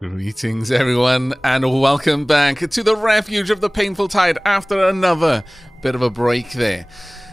Greetings, everyone, and welcome back to the refuge of the Painful Tide after another bit of a break there.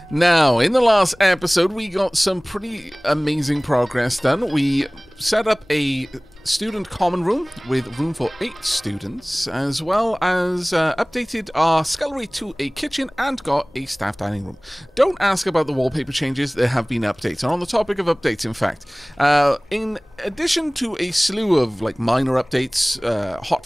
Now, in the last episode, we got some pretty amazing progress done. We set up a student common room with room for eight students, as well as uh, updated our scullery to a kitchen and got a staff dining room. Don't ask about the wallpaper changes, there have been updates. And on the topic of updates, in fact, uh, in addition to a slew of like minor updates, uh, hot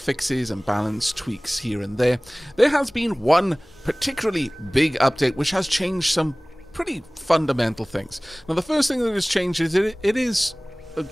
fixes, and balance tweaks here and there, there has been one particularly big update which has changed some pretty fundamental things. Now, the first thing that has changed is it, it is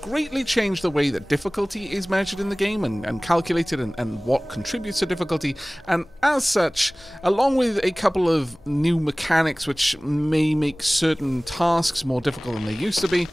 greatly changed the way that difficulty is measured in the game and, and calculated and, and, what contributes to difficulty. And as such, along with a couple of new mechanics which may make certain tasks more difficult than they used to be,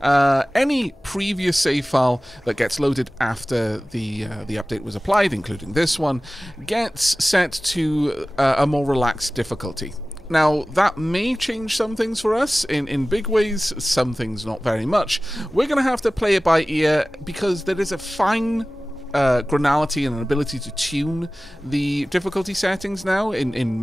uh, any previous save file that gets loaded after the uh, the update was applied, including this one, gets set to uh, a more relaxed difficulty. Now, that may change some things for us in, in big ways, some things not very much. We're going to have to play it by ear because there is a fine uh, granality and an ability to tune the difficulty settings now. In, in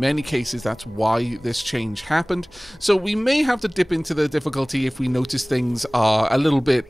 many cases, that's why this change happened. So we may have to dip into the difficulty if we notice things are a little bit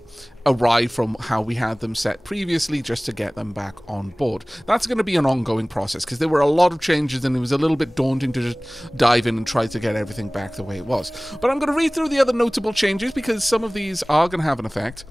awry from how we had them set previously just to get them back on board. That's going to be an ongoing process because there were a lot of changes and it was a little bit daunting to just dive in and try to get everything back the way it was. But I'm going to read through the other notable changes because some of these are going to have an effect.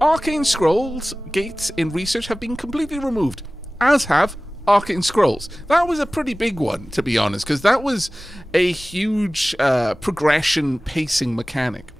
Arcane Scrolls gates in research have been completely removed, as have Arcane Scrolls. That was a pretty big one, to be honest, because that was a huge uh, progression pacing mechanic.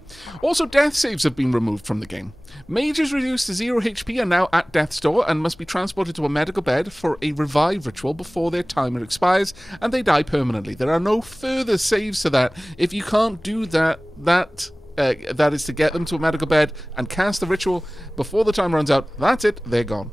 Also, death saves have been removed from the game. Mages reduced to 0 HP are now at death's door and must be transported to a medical bed for a revive ritual before their timer expires and they die permanently. There are no further saves to that. If you can't do that, that uh, that is to get them to a medical bed and cast the ritual before the time runs out. That's it, they're gone.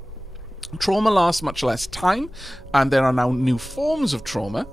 Trauma lasts much less time, and there are now new forms of trauma.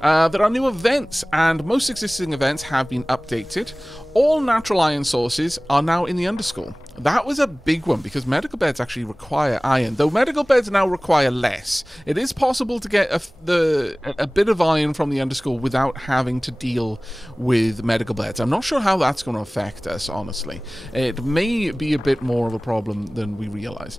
Uh, there are new events, and most existing events have been updated. All natural iron sources are now in the underschool. That was a big one because medical beds actually require iron, though medical beds now require less. It is possible to get a, the, a bit of iron from the underschool without having to deal with medical beds. I'm not sure how that's going to affect us, honestly. It may be a bit more of a problem than we realize.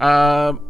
Um,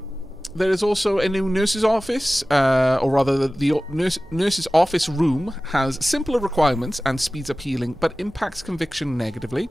there is also a new nurse's office, uh, or rather, the, the nurse, nurse's office room has simpler requirements and speeds up healing, but impacts conviction negatively.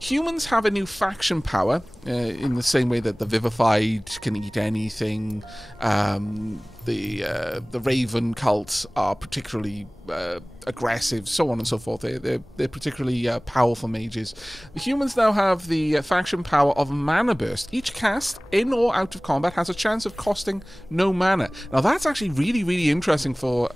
Humans have a new faction power, uh, in the same way that the vivified can eat anything. Um, the uh, the Raven cults are particularly uh, aggressive, so on and so forth. They're, they're, they're particularly uh, powerful mages. The humans now have the uh, faction power of Mana Burst. Each cast, in or out of combat, has a chance of costing no mana. Now that's actually really, really interesting for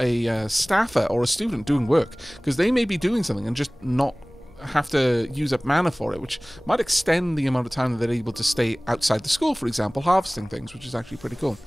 a uh, staffer or a student doing work, because they may be doing something and just not have to use up mana for it, which might extend the amount of time that they're able to stay outside the school, for example, harvesting things, which is actually pretty cool.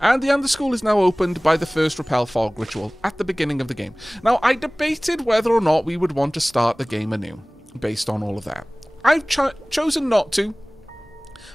And the Under School is now opened by the first Repel Fog ritual at the beginning of the game. Now, I debated whether or not we would want to start the game anew, based on all of that. I've cho chosen not to,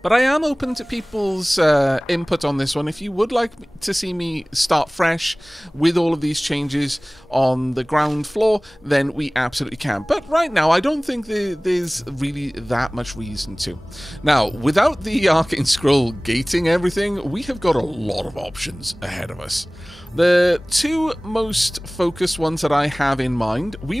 but I am open to people's uh, input on this one. If you would like to see me start fresh with all of these changes on the ground floor, then we absolutely can. But right now, I don't think there's really that much reason to. Now, without the Arcane Scroll gating everything, we have got a lot of options ahead of us. The two most focused ones that I have in mind, we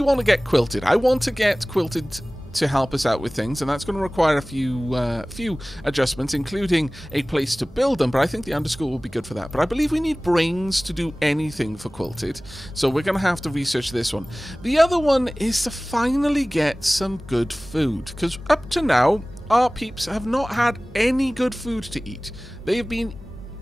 want to get quilted. I want to get quilted to help us out with things, and that's going to require a few uh, few adjustments, including a place to build them. But I think the underschool will be good for that. But I believe we need brains to do anything for quilted, so we're going to have to research this one. The other one is to finally get some good food, because up to now our peeps have not had any good food to eat. They have been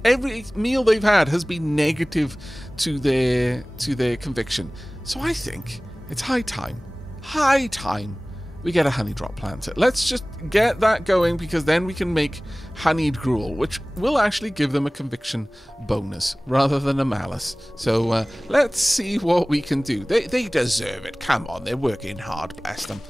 every meal they've had has been negative to their to their conviction. So I think it's high time, high time we get a honey drop plant. Let's just get that going because then we can make honeyed gruel, which will actually give them a conviction bonus rather than a malus. So uh, let's see what we can do. They, they deserve it. Come on, they're working hard, bless them.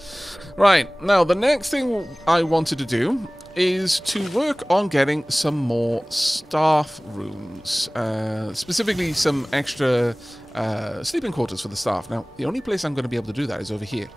Right, now the next thing I wanted to do is to work on getting some more staff rooms. Uh, specifically, some extra uh, sleeping quarters for the staff. Now, the only place I'm going to be able to do that is over here,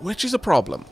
which is a problem.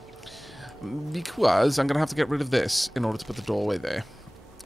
Because I'm going to have to get rid of this in order to put the doorway there.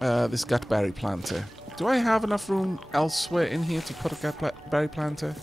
Uh, this gutberry planter. Do I have enough room elsewhere in here to put a gutberry planter?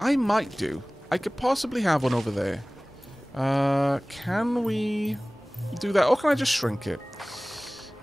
I might do. I could possibly have one over there. Uh, can we do that? Or can I just shrink it?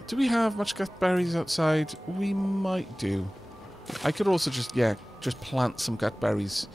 Do we have much gutberries outside? We might do. I could also just, yeah, just plant some gutberries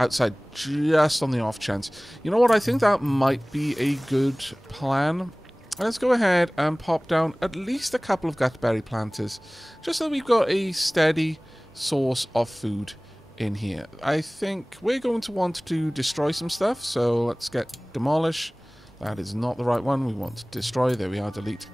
outside just on the off chance. You know what? I think that might be a good plan. Let's go ahead and pop down at least a couple of gutberry planters. Just so we've got a steady source of food in here. I think we're going to want to destroy some stuff. So let's get demolish. That is not the right one. We want to destroy. There we are. Delete.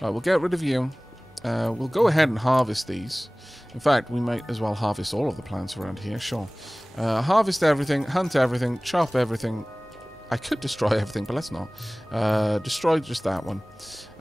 Right, we'll get rid of you. Uh, we'll go ahead and harvest these. In fact, we might as well harvest all of the plants around here. Sure. Uh, harvest everything, hunt everything, chop everything. I could destroy everything, but let's not. Uh, destroy just that one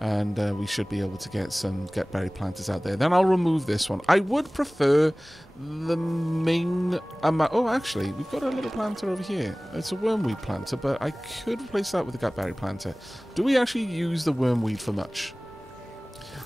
and uh, we should be able to get some gutberry planters out there. Then I'll remove this one. I would prefer the main amount. Oh, actually, we've got a little planter over here. It's a wormweed planter, but I could replace that with a gut berry planter. Do we actually use the wormweed for much?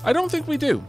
I don't think we do.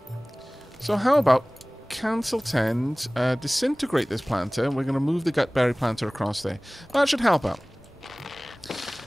So how about cancel tend, uh, disintegrate this planter, and we're going to move the gutberry planter across there. That should help out.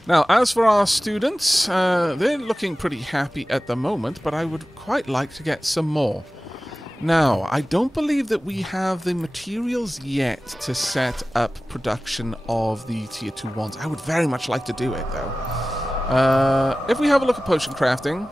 Now, as for our students, uh, they're looking pretty happy at the moment, but I would quite like to get some more. Now, I don't believe that we have the materials yet to set up production of the tier 2 ones. I would very much like to do it, though. Uh, if we have a look at potion crafting,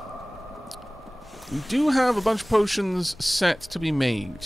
we do have a bunch of potions set to be made.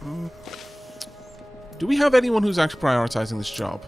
Hmm. Do we have anyone who's actually prioritizing this job?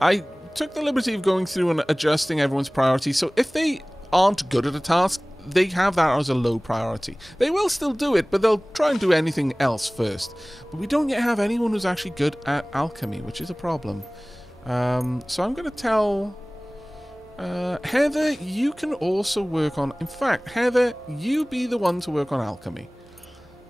I took the liberty of going through and adjusting everyone's priorities. So if they aren't good at a task, they have that as a low priority. They will still do it, but they'll try and do anything else first. But we don't yet have anyone who's actually good at alchemy, which is a problem. Um, so I'm going to tell... Uh, Heather, you can also work on... In fact, Heather, you be the one to work on alchemy.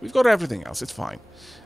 We've got everything else, it's fine.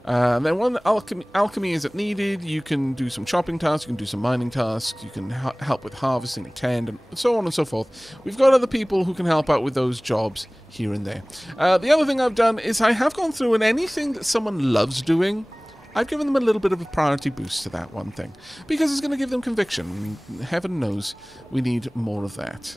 Uh, then when alchemy, alchemy isn't needed, you can do some chopping tasks, you can do some mining tasks, you can help with harvesting and tend, and so on and so forth. We've got other people who can help out with those jobs here and there. Uh, the other thing I've done is I have gone through and anything that someone loves doing, I've given them a little bit of a priority boost to that one thing. Because it's going to give them conviction. Heaven knows we need more of that.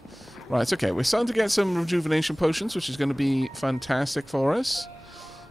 Right, okay, we're starting to get some rejuvenation potions, which is going to be fantastic for us.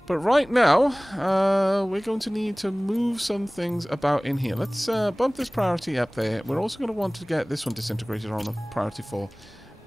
But right now, uh, we're going to need to move some things about in here. Let's uh, bump this priority up there. We're also going to want to get this one disintegrated on the priority 4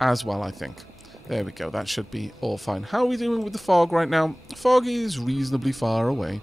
as well, I think. There we go. That should be all fine. How are we doing with the fog right now? Fog is reasonably far away.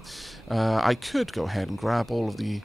Uh, I could go ahead and grab all of the...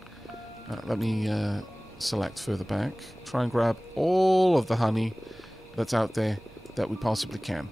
Uh, let me uh, select further back. Try and grab all of the honey that's out there that we possibly can.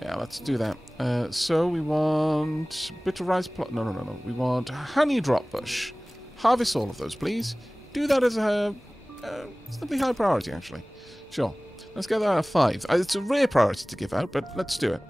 Yeah, let's do that. Uh, so we want bitter rice plot. No, no, no, no. We want honey drop bush. Harvest all of those, please. Do that as a uh, simply high priority, actually. Sure. Let's get that at five. Uh, it's a rare priority to give out, but let's do it.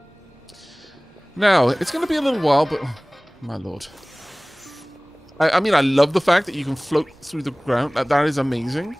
Now, it's going to be a little while, but... Oh, my lord. I, I, mean, I love the fact that you can float through the ground. That, that is amazing.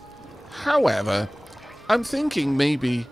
However, I'm thinking maybe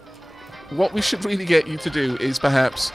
what we should really get you to do is perhaps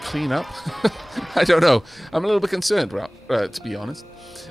clean up. I don't know. I'm a little bit concerned, uh, to be honest.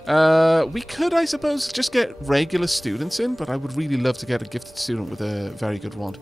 Uh, we could, I suppose, just get regular students in, but I would really love to get a gifted student with a very good wand.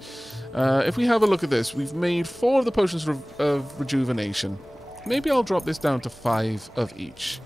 Uh, if we have a look at this, we've made four of the potions of rejuvenation. Maybe I'll drop this down to five of each.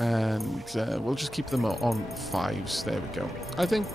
And uh, we'll just keep them on fives. There we go. I think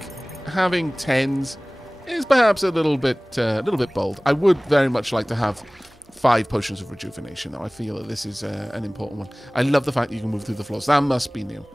having tens is perhaps a little bit uh, a little bit bold. I would very much like to have five potions of rejuvenation, though. I feel that this is uh, an important one. I love the fact that you can move through the floors. That must be new.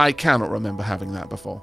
I cannot remember having that before.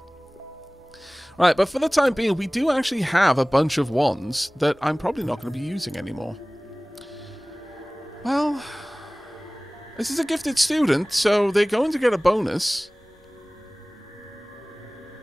Right, but for the time being, we do actually have a bunch of wands that I'm probably not going to be using anymore. Well, this is a gifted student, so they're going to get a bonus.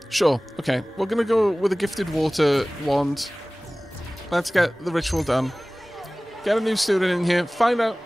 Sure, okay. We're going to go with a gifted water wand. Let's get the ritual done. Get a new student in here, find out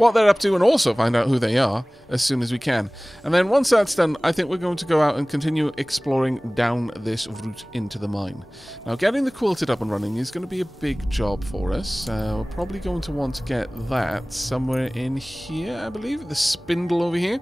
what they're up to, and also find out who they are as soon as we can. And then once that's done, I think we're going to go out and continue exploring down this route into the mine. Now, getting the quilted up and running is going to be a big job for us. Uh, we're probably going to want to get that somewhere in here, I believe. The spindle over here.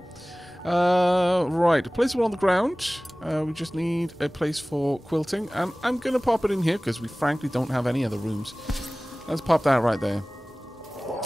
Uh, right, place it on the ground. Uh, we just need a place for quilting. And I'm going to pop it in here because we frankly don't have any other rooms. Let's pop that right there.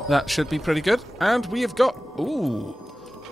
That should be pretty good. And we have got... Ooh.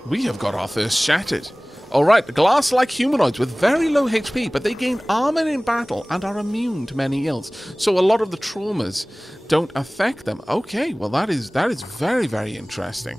We have got our first shattered. Alright, glass-like humanoids with very low HP, but they gain armor in battle and are immune to many ills. So a lot of the traumas don't affect them. Okay, well that is that is very, very interesting.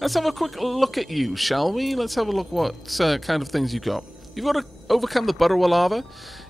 Let's have a quick look at you, shall we? Let's have a look what uh, kind of things you got. You've got to overcome the Burrower lava.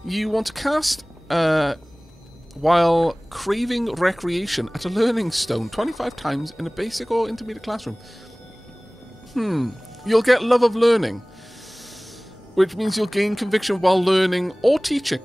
You want to cast uh, while craving recreation at a learning stone 25 times in a basic or intermediate classroom. Hmm. You'll get love of learning, which means you'll gain conviction while learning or teaching,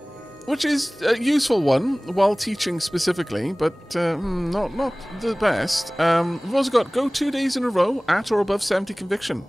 which is a useful one while teaching specifically, but uh, hmm, not not the best. Um, we've also got go two days in a row at or above 70 conviction.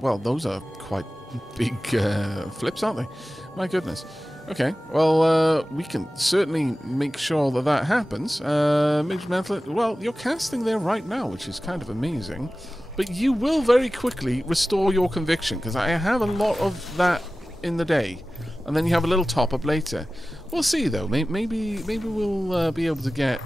Well, those are quite big uh, flips, aren't they? My goodness. Okay, well, uh, we can certainly make sure that that happens. Uh, Mage Method, well, you're casting there right now, which is kind of amazing. But you will very quickly restore your conviction, because I have a lot of that in the day. And then you have a little top-up later. We'll see, though. Maybe maybe we'll uh, be able to get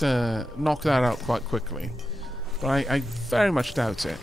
uh, knock that out quite quickly. But I, I very much doubt it.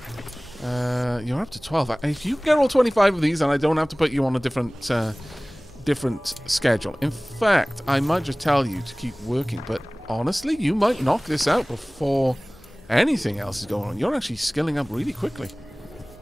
Uh, you're up to 12. If you get all 25 of these, and I don't have to put you on a different uh, different schedule. In fact, I might just tell you to keep working, but honestly, you might knock this out before anything else is going on. You're actually skilling up really quickly.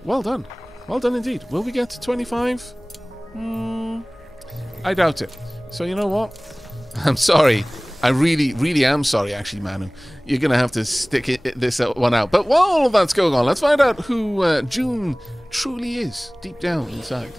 Well done. Well done indeed. Will we get to 25? Hmm, I doubt it. So you know what? I'm sorry. I really, really am sorry, actually, Manu. You're going to have to stick it, this one out. But while all of that's going on, let's find out who uh, June truly is, deep down inside.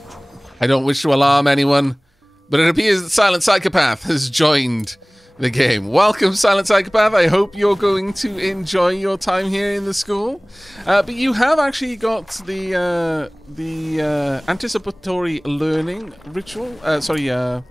I don't wish to alarm anyone, but it appears that Silent Psychopath has joined the game. Welcome, Silent Psychopath. I hope you're going to enjoy your time here in the school. Uh, but you have actually got the uh, the uh, anticipatory learning ritual. Uh, sorry, uh,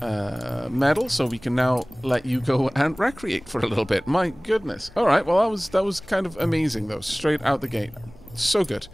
uh, medal, so we can now let you go and recreate for a little bit. My goodness. All right. Well, that was that was kind of amazing, though. Straight out the gate. So good.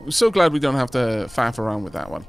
I'm so glad we don't have to faff around with that one.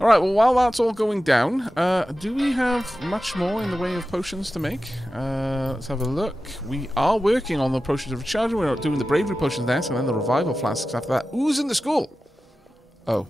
Alright, well, while that's all going down, uh, do we have much more in the way of potions to make? Uh, let's have a look. We are working on the potions of recharging. We're doing the bravery potions next, and then the revival flasks after that. Who's in the school? Oh.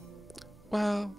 Well,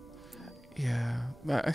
yeah.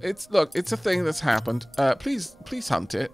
it's, look, it's a thing that's happened. Uh, please, please hunt it.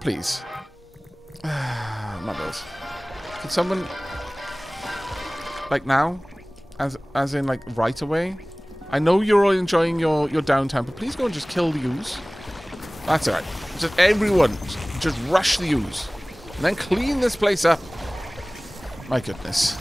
Please. Mumbles. Could someone... Like now? As, as in, like, right away? I know you're all enjoying your, your downtime, but please go and just kill the ooze. That's alright. Just everyone, just rush the ooze. And then clean this place up. My goodness.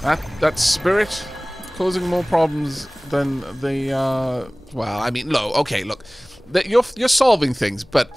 That, that spirit causing more problems than the, uh... Well, I mean, no, okay, look. You're, you're solving things, but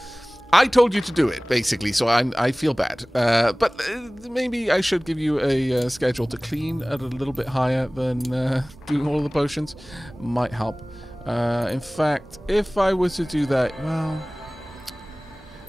I told you to do it, basically, so I'm, I feel bad. Uh, but uh, maybe I should give you a uh, schedule to clean at a little bit higher than uh, doing all the potions. Might help. Uh, in fact, if I was to do that, well...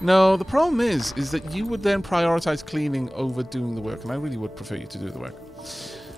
No, the problem is, is that you would then prioritize cleaning over doing the work, and I really would prefer you to do the work.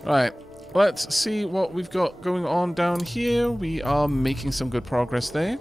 Right, let's see what we've got going on down here. We are making some good progress there.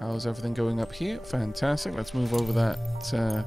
How's everything going up here? Fantastic. Let's move over that uh,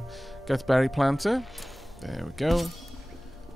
Gutberry planter. There we go.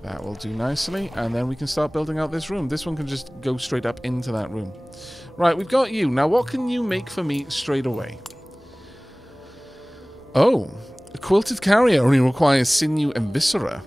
That will do nicely. And then we can start building out this room. This one can just go straight up into that room. Right, we've got you. Now, what can you make for me straight away? Oh, a quilted carrier only requires sinew and viscera.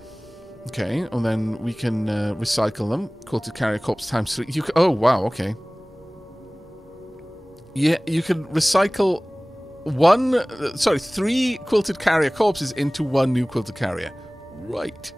Okay, and then we can uh, recycle them. Quilted carrier corpse times three. You oh, wow, okay. Yeah, you can recycle one, uh, sorry, three quilted carrier corpses into one new quilted carrier. Right.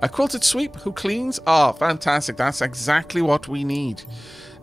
A quilted sweep who cleans? Ah, oh, fantastic. That's exactly what we need.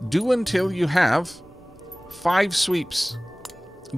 Do until you have five sweeps.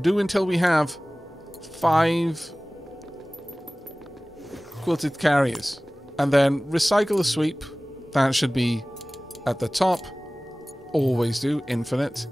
Do until we have five quilted carriers. And then recycle the sweep. That should be at the top. Always do, infinite.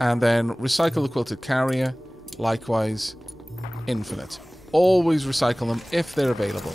And then recycle the quilted carrier. Likewise, infinite. Always recycle them if they're available.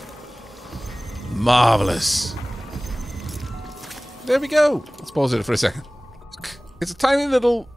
Marvelous. There we go. Let's pause it for a second. It's a tiny little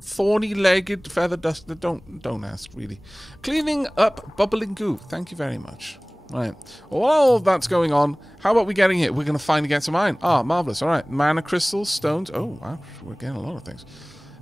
thorny-legged feather duster. Don't don't ask really. Cleaning up bubbling goo. Thank you very much. Right. While that's going on, how about we getting it? We're going to finally get some iron. Ah, marvelous. All right. Mana crystals, stones. Oh, wow. We're getting a lot of things.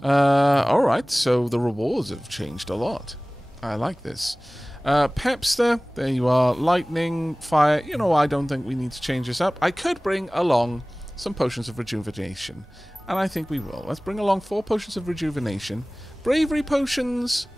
Uh, all right. So the rewards have changed a lot. I like this. Uh, Pepster, there you are. Lightning, fire. You know, I don't think we need to change this up. I could bring along some potions of rejuvenation. And I think we will. Let's bring along four potions of rejuvenation. Bravery potions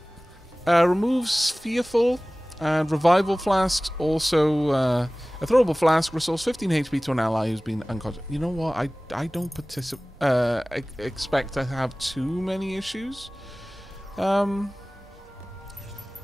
uh, removes fearful and revival flasks. Also, uh, a throwable flask restores 15 HP to an ally who's been unconscious. You know what? I, I don't participate. Uh, expect to have too many issues. Um,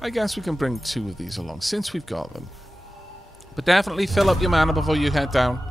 I guess we can bring two of these along since we've got them. But definitely fill up your mana before you head down.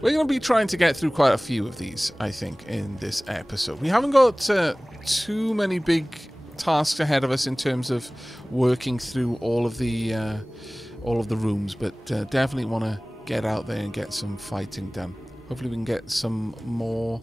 We're going to be trying to get through quite a few of these, I think, in this episode. We haven't got uh, too many big tasks ahead of us in terms of working through all of the uh, all of the rooms, but uh, definitely want to get out there and get some fighting done. Hopefully, we can get some more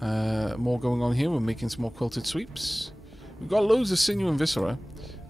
uh, more going on here. We're making some more quilted sweeps. We've got loads of sinew and viscera.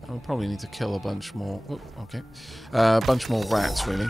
We'll probably need to kill a bunch more. Oh, okay. Uh, a bunch more rats, really.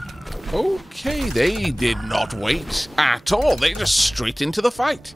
Okay, they did not wait at all. They just straight into the fight.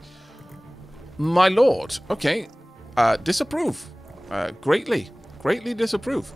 My lord. Okay. Uh, disapprove. Uh, greatly. Greatly disapprove.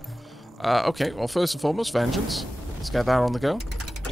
Uh, okay, well, first and foremost, vengeance. Let's get that on the go.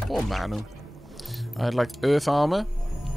Poor Manu. I'd like earth armor.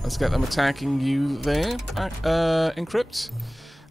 Let's get them attacking you there. Uh, encrypt.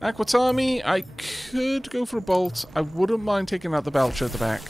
Aquatami, I could go for a bolt. I wouldn't mind taking out the Belcher at the back.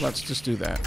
Let's just do that.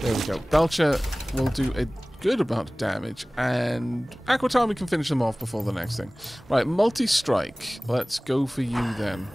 There we go. Belcher will do a good amount of damage, and Aquatami can finish them off before the next thing. Right, multi-strike. Let's go for you then.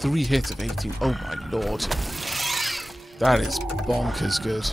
Three hits of 18. Oh my lord. That is bonkers good.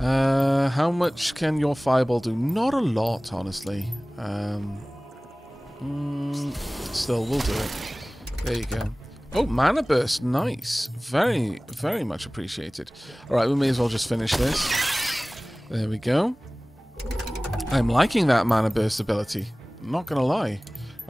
Uh, how much can your fireball do? Not a lot, honestly. Um, Mm, still, we'll do it. There you go. Oh, mana burst. Nice. Very, very much appreciated. Alright, we may as well just finish this. There we go. I'm liking that mana burst ability. Not going to lie.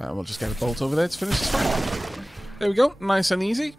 Uh, we'll just get a bolt over there to finish this fight. There we go. Nice and easy.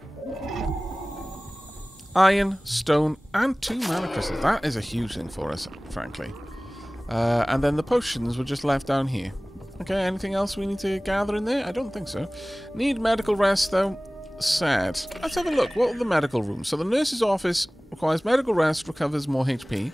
Iron, stone, and two mana crystals. That is a huge thing for us, frankly. Uh, and then the potions were just left down here. Okay, anything else we need to gather in there? I don't think so. Need medical rest, though. Sad. Let's have a look. What are the medical rooms? So the nurse's office requires medical rest, recovers more HP.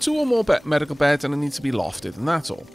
Two or more be medical beds, and it needs to be lofted, and that's all.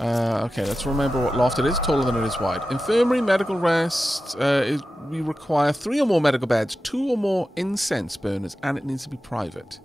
Uh, okay, let's remember what lofted is. Taller than it is wide. Infirmary, medical rest. Uh, is, we require three or more medical beds, two or more incense burners, and it needs to be private.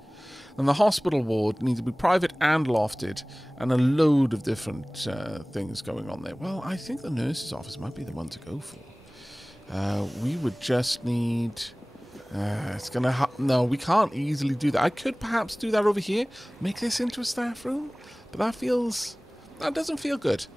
And the hospital ward needs to be private and lofted, and a load of different uh, things going on there. Well, I think the nurse's office might be the one to go for. Uh, we would just need... Uh, it's gonna no, we can't easily do that. I could perhaps do that over here, make this into a staff room, but that feels that doesn't feel good.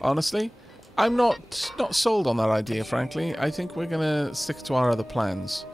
Honestly, I'm not not sold on that idea. Frankly, I think we're gonna stick to our other plans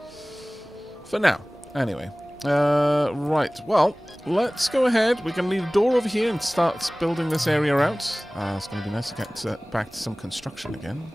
for now. Anyway, uh, right, well, let's go ahead. We're going to need a door over here and start building this area out. Uh, it's going to be nice to get to, back to some construction again.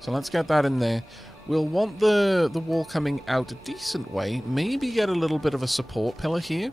So let's get that in there. We'll want the, the wall coming out a decent way. Maybe get a little bit of a support pillar here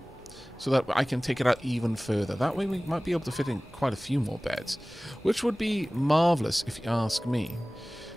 so that I can take it out even further. That way we might be able to fit in quite a few more beds, which would be marvellous if you ask me.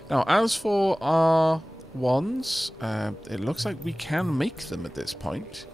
Now, as for our wands, uh, it looks like we can make them at this point.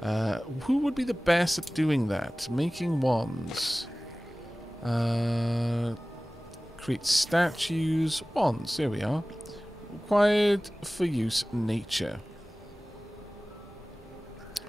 Uh, who would be the best at doing that? Making wands. Uh, create statues. Wands, here we are. Required for use nature.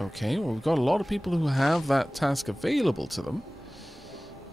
Okay, well we've got a lot of people who have that task available to them.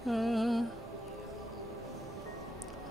Uh,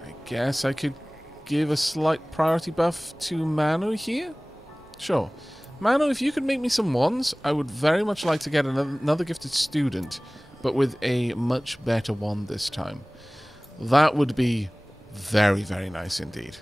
I guess I could give a slight priority buff to Manu here? Sure. Manu, if you could make me some wands, I would very much like to get another, another gifted student, but with a much better wand this time. That would be very, very nice indeed.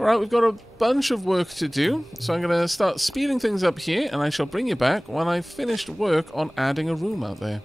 Alright, we've got a bunch of work to do, so I'm going to start speeding things up here, and I shall bring you back when I've finished work on adding a room out there.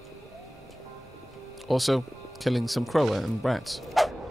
Also, killing some crower and rats.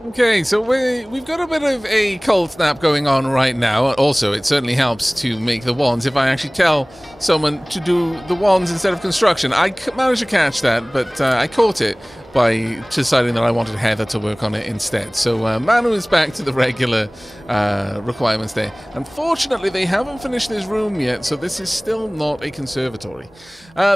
Okay, so we, we've got a bit of a cold snap going on right now. Also, it certainly helps to make the wands if I actually tell someone to do the wands instead of construction. I managed to catch that, but uh, I caught it by deciding that I wanted Heather to work on it instead. So uh, Manu is back to the regular uh, requirements there. Unfortunately, they haven't finished this room yet, so this is still not a conservatory. Uh,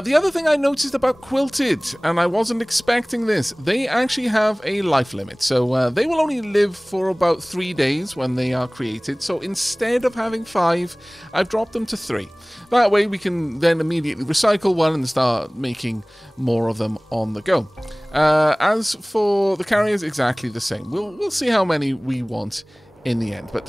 the other thing I noticed about Quilted, and I wasn't expecting this, they actually have a life limit. So uh, they will only live for about three days when they are created. So instead of having five, I've dropped them to three. That way we can then immediately recycle one and start making more of them on the go. Uh, as for the carriers, exactly the same. We'll, we'll see how many we want in the end. But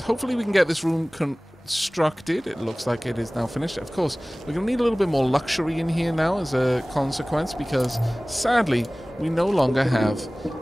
hopefully we can get this room constructed. It looks like it is now finished. Of course, we're going to need a little bit more luxury in here now as a consequence because sadly we no longer have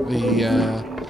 the... Uh,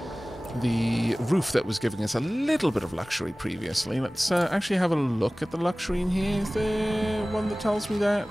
the roof that was giving us a little bit of luxury previously. Let's uh, actually have a look at the luxury in here. Is there one that tells me that?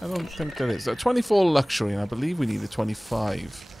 I don't think there is. A 24 luxury, and I believe we need a 25.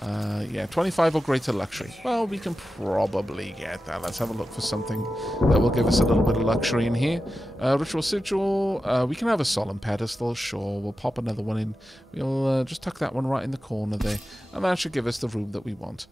Uh, yeah, 25 or greater luxury. Well, we can probably get that. Let's have a look for something that will give us a little bit of luxury in here. Uh, ritual sigil. Uh, we can have a solemn pedestal. Sure, we'll pop another one in. We'll uh, just tuck that one right in the corner there. And that should give us the room that we want.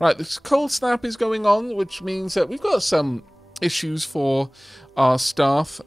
Right, this cold snap is going on, which means that we've got some issues for our staff.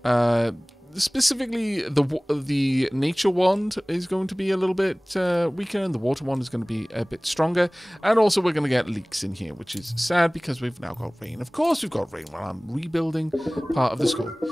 Specifically the the nature wand is going to be a little bit uh, weaker and the water wand is going to be a bit stronger. And also we're going to get leaks in here which is sad because we've now got rain. Of course we've got rain while i'm rebuilding part of the school.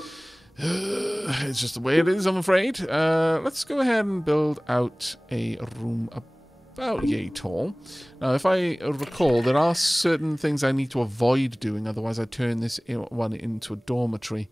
It's just the way it is i'm afraid. Uh, let's go ahead and build out a room about yay tall. Now if i recall there are certain things i need to avoid doing otherwise i turn this one into a dormitory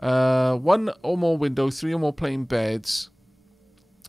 uh, one or more windows, three or more plain beds.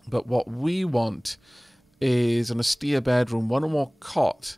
But what we want is an austere bedroom, one or more cot,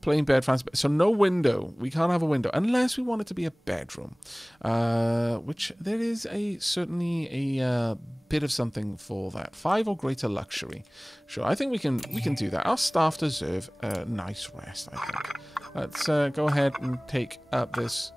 plain bed, fancy bed. So no window. We can't have a window unless we want it to be a bedroom. Uh, which there is a certainly a uh, bit of something for that. Five or greater luxury. Sure, I think we can we can do that. Our staff deserve a nice rest. I think. Let's uh, go ahead and take up this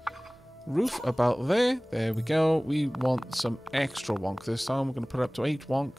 roof about there. There we go. We want some extra wonk this time. We're going to put it up to 8 wonk.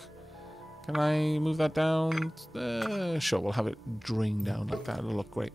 Can I move that down? Uh, sure, we'll have it drain down like that. It'll look great.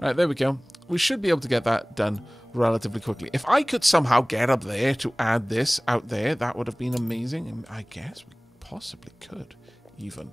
All right, there we go. We should be able to get that done relatively quickly. If I could somehow get up there to add this out there, that would have been amazing. And I guess we possibly could even.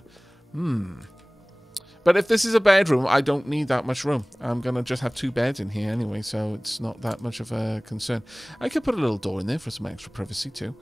Hmm. But if this is a bedroom, I don't need that much room. I'm going to just have two beds in here anyway, so it's not that much of a concern. I could put a little door in there for some extra privacy too.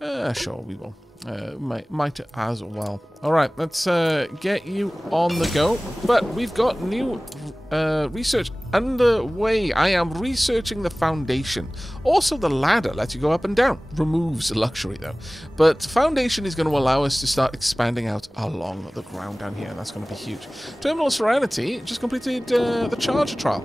Uh, sure, we will. Uh, might, might as well. All right, let's uh, get you on the go. But we've got new uh, research underway. I am researching the foundation. Also, the ladder lets you go up and down. Removes luxury, though. But foundation is going to allow us to start expanding out along the ground down here. And that's going to be huge. Terminal Serenity just completed uh, the charger trial.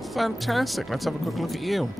Fantastic. Let's have a quick look at you.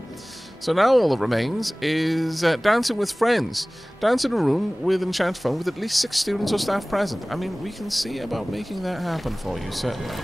So now all that remains is uh, dancing with friends. Dance in a room with Enchanted Phone with at least six students or staff present. I mean, we can see about making that happen for you, certainly.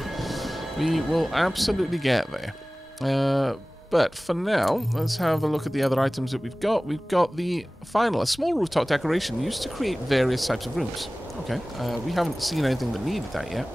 We will absolutely get there. Uh, but for now, let's have a look at the other items that we've got. We've got the finial, a small rooftop decoration used to create various types of rooms. Okay, uh, we haven't seen anything that needed that yet.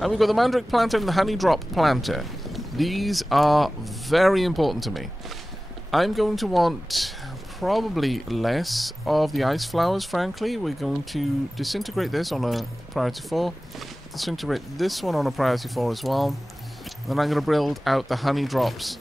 And we've got the mandrake planter and the honey drop planter. These are very important to me. I'm going to want probably less of the ice flowers, frankly. We're going to disintegrate this on a priority 4. Disintegrate this one on a priority 4 as well. Then I'm going to build out the honey drops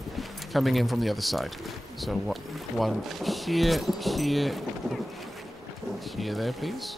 coming in from the other side. So what, one here, here, here there, please.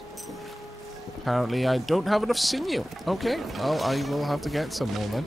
Apparently I don't have enough sinew. Okay, well, I will have to get some more then.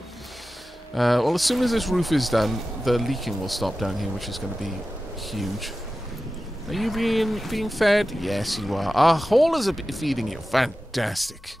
Uh, well, as soon as this roof is done, the leaking will stop down here, which is going to be huge. Are you being being fed? Yes, you are. Our haulers are feeding you. Fantastic.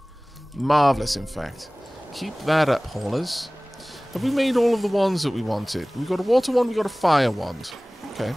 Marvellous, in fact. Keep that up, haulers. Have we made all of the wands that we wanted? We've got a water wand, we've got a fire wand. Okay.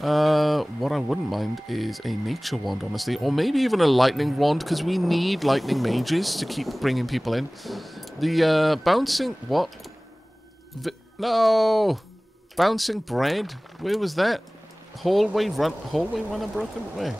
Uh, what I wouldn't mind is a nature wand, honestly. Or maybe even a lightning wand, because we need lightning mages to keep bringing people in. The, uh, bouncing... What? V no! Bouncing bread? Where was that? Hallway run... Hallway runner broken? Where?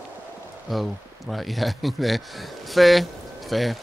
Oh, right, yeah, there. Fair. Fair.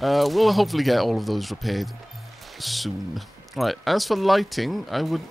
Uh, we'll hopefully get all of those repaired soon. Right, as for lighting, I would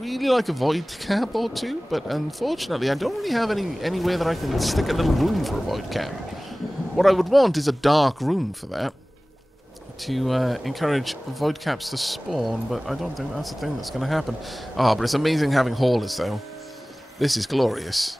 really like a void cap or two, but unfortunately I don't really have any anywhere that I can stick a little room for a void cap. What I would want is a dark room for that, to uh, encourage void caps to spawn, but I don't think that's the thing that's going to happen. Ah, oh, but it's amazing having haulers, though. This is glorious.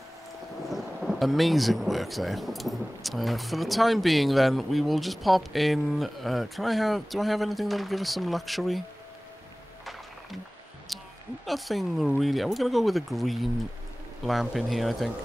Amazing work there. Uh, for the time being, then, we will just pop in... Uh, can I have... Do I have anything that will give us some luxury? Nothing really. We're going to go with a green lamp in here, I think.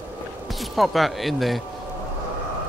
Let's just pop that in there.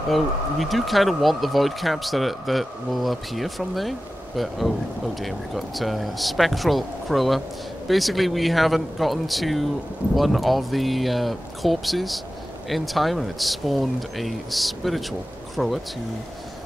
Though, we do kind of want the void caps that, are, that will appear from there. But, oh, oh dear, we've got uh, Spectral Crower. Basically, we haven't gotten to one of the uh, corpses in time, and it spawned a spiritual Crower to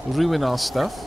ruin our stuff.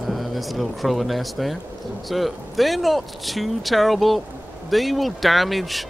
Uh, there's the little Crower nest there. So they're not too terrible. They will damage.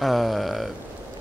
Uh,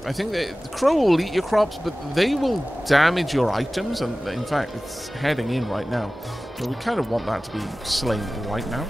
I think they, the crow will eat your crops, but they will damage your items. And in fact, it's heading in right now. So we kind of want that to be slain right now.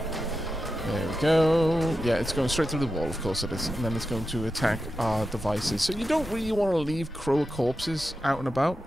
There we go. Yeah, it's going straight through the wall, of course it is. And then it's going to attack our devices. So you don't really want to leave crow corpses out and about.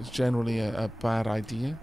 It's generally a, a bad idea.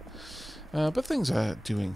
Uh, but things are doing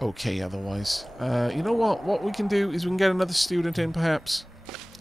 okay otherwise. Uh, you know what? What we can do is we can get another student in, perhaps.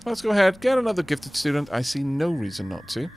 Let's go ahead, get another gifted student. I see no reason not to.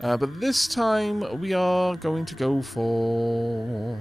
Uh, but this time, we are going to go for...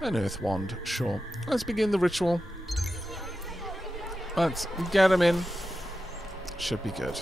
An earth wand, sure. Let's begin the ritual. Let's get him in. Should be good.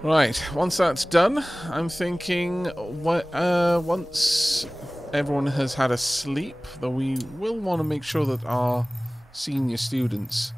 Right, once that's done, I'm thinking what, uh, once everyone has had a sleep, though we will want to make sure that our senior students,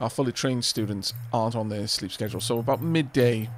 our fully trained students, aren't on their sleep schedule. So about midday,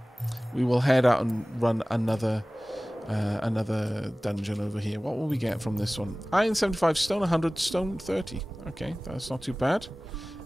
we will head out and run another uh, another dungeon over here. What will we get from this one? Iron 75, stone 100, stone 30. Okay, that's not too bad.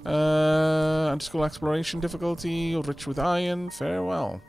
Uh, school exploration difficulty, rich with iron, farewell.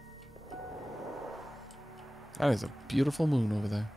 That is a beautiful moon over there.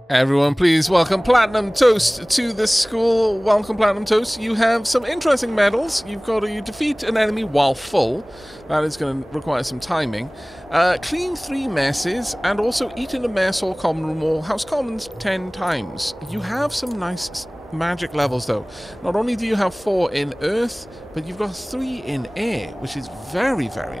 Everyone, please welcome Platinum Toast to this school. Welcome, Platinum Toast. You have some interesting medals. You've got to defeat an enemy while full. That is going to require some timing. Uh, clean three messes, and also eat in a mess or common room or house commons ten times. You have some nice magic levels though. Not only do you have four in earth, but you've got three in air, which is very, very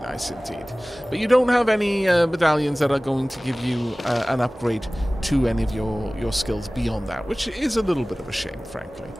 nice indeed. But you don't have any uh, medallions that are going to give you uh, an upgrade to any of your, your skills beyond that, which is a little bit of a shame, frankly.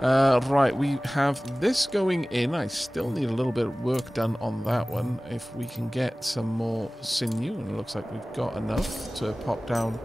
Uh, right, we have this going in. I still need a little bit of work done on that one. If we can get some more sinew, and it looks like we've got enough to pop down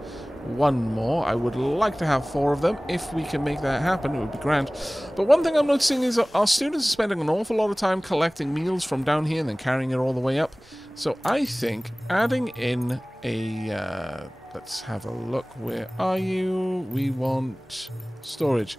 one more. I would like to have four of them. If we can make that happen, it would be grand. But one thing I'm noticing is our students are spending an awful lot of time collecting meals from down here and then carrying it all the way up. So I think adding in a... Uh, let's have a look. Where are you? We want storage.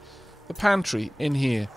The pantry in here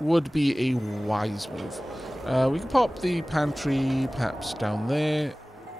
would be a wise move. Uh, we can pop the pantry perhaps down there.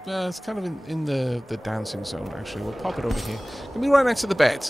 Uh, it's kind of in, in the, the dancing zone, actually. We'll pop it over here. Can be right next to the bed.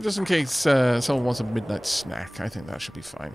Just in case uh, someone wants a midnight snack. I think that should be fine.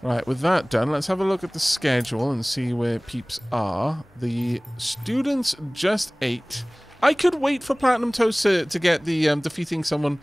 Right, with that done, let's have a look at the schedule and see where peeps are. The students just ate. I could wait for Platinum Toast to, to get the um, defeating someone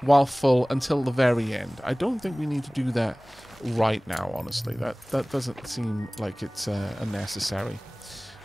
while full until the very end. I don't think we need to do that right now, honestly. That that doesn't seem like it's uh, necessary.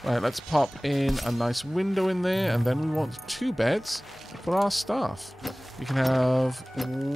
Right, let's pop in a nice window in there, and then we want two beds for our staff. We can have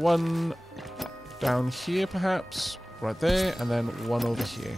one down here, perhaps, right there, and then one over here.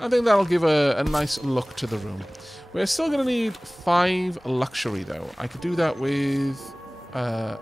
I think that'll give a, a nice look to the room. We're still going to need five luxury, though. I could do that with uh,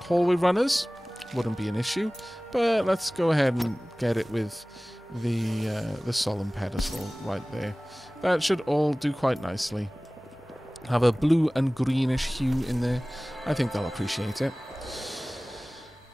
hallway runners. Wouldn't be an issue. But let's go ahead and get it with the, uh, the solemn pedestal right there. That should all do quite nicely. Have a blue and greenish hue in there. I think they'll appreciate it.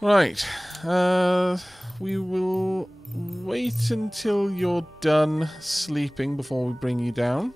Right. Uh, we will wait until you're done sleeping before we bring you down.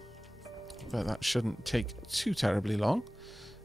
But that shouldn't take too terribly long.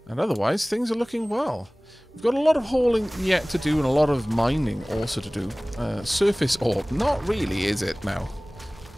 And otherwise, things are looking well. We've got a lot of hauling yet to do and a lot of mining also to do. Uh, surface ore. Not really, is it now?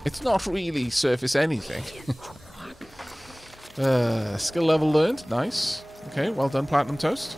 It's not really surface anything. uh, skill level learned. Nice. Okay, well done, Platinum Toast.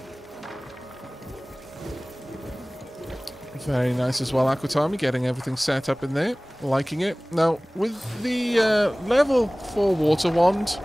Very nice as well, Aquatami, getting everything set up in there. Liking it. Now, with the uh, level 4 Water Wand,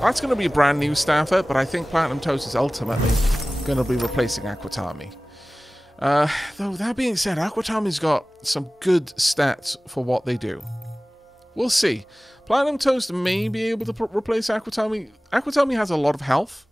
that's going to be a brand new staffer, but I think Platinum Toast is ultimately going to be replacing Aquatami. Uh, though, that being said, Aquatami's got some good stats for what they do. We'll see. Platinum Toast may be able to replace Aquatami. Aquatami has a lot of health,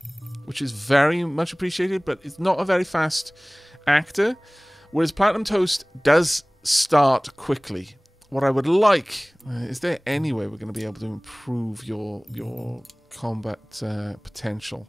which is very much appreciated, but it's not a very fast actor. Whereas Platinum Toast does start quickly. What I would like, uh, is there any way we're going to be able to improve your your combat uh, potential?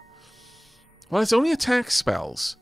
Well, it's only attack spells.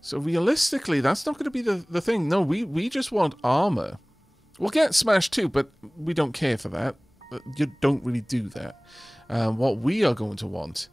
So realistically, that's not going to be the, the thing. No, we, we just want armor. We'll get Smash too, but we don't care for that. You don't really do that. Um, what we are going to want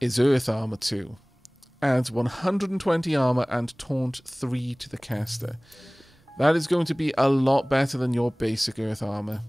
is Earth Armor too adds 120 armor and taunt 3 to the caster. That is going to be a lot better than your basic earth armor.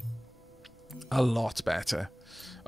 A lot better.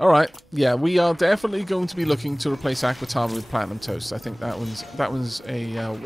Alright, yeah, we are definitely going to be looking to replace Aquatami with Platinum Toast. I think that one's that one's a uh,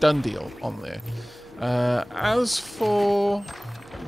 done deal on there. Uh, as for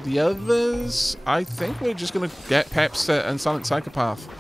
the others, I think we're just going to get Pepster and Silent Psychopath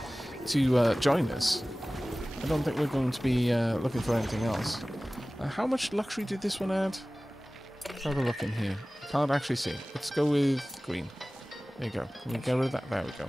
to uh, join us. I don't think we're going to be uh, looking for anything else. Uh, how much luxury did this one add? Let's have a look in here. Can't actually see. Let's go with green. There you go. Can we get rid of that? There we go.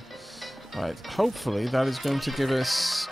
Right. Hopefully that is going to give us...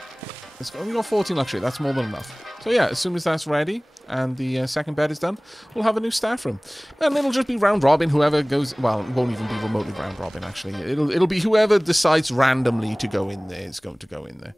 It's only got 14 luxury. That's more than enough. So yeah, as soon as that's ready, and the uh, second bed is done, we'll have a new staff room. And it'll just be round robin. Whoever goes, well, it won't even be remotely round robin. Actually, it'll it'll be whoever decides randomly to go in there is going to go in there.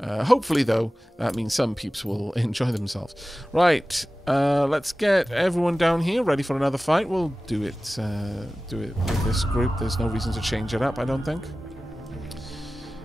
Uh, hopefully, though, that means some peeps will enjoy themselves. Right, uh, let's get everyone down here ready for another fight. We'll do it, uh, do it with this group. There's no reason to change it up, I don't think.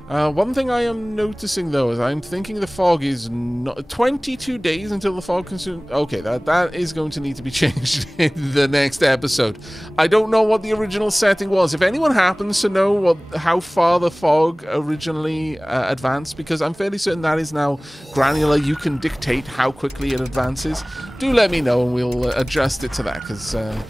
Uh, one thing I am noticing though is I'm thinking the fog is not 22 days until the fog consumes. Okay, that that is going to need to be changed in the next episode. I don't know what the original setting was. If anyone happens to know what how far the fog originally uh, advanced, because I'm fairly certain that is now granular. You can dictate how quickly it advances. Do let me know and we'll uh, adjust it to that because. Uh,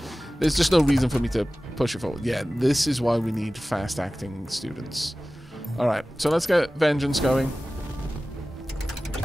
there's just no reason for me to push it forward. Yeah, this is why we need fast acting students. Alright, so let's get Vengeance going.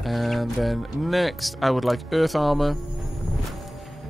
And then next, I would like Earth Armor.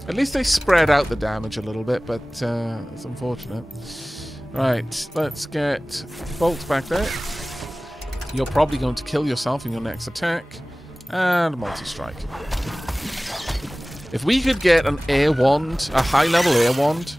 At least they spread out the damage a little bit, but uh, it's unfortunate. Right, let's get Bolt back there. You're probably going to kill yourself in your next attack. And multi-strike. If we could get an air wand, a high-level air wand,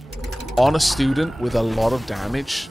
on a student with a lot of damage,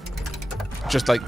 just like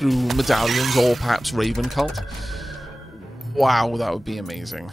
through medallions or perhaps Raven Cult. Wow, that would be amazing.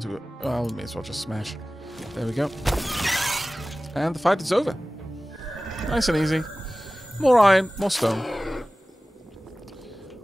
Do it. Well, we may as well just smash. There we go. And the fight is over. Nice and easy. More iron, more stone.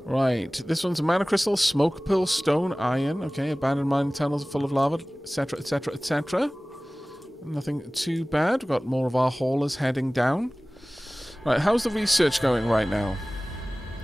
Right, this one's a mana crystal, smoke pearl, stone, iron. Okay, abandoned mining tunnels full of lava, etc., etc., etc. Nothing too bad. We've got more of our haulers heading down. Right, how's the research going right now?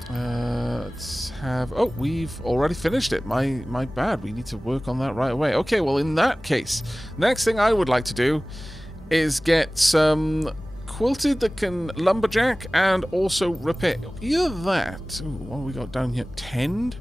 Uh, let's have... Oh, we've already finished it. My, my bad. We need to work on that right away. Okay, well, in that case, next thing I would like to do is get some quilted that can lumberjack and also repair. Either that... Ooh, what we got down here? Tend?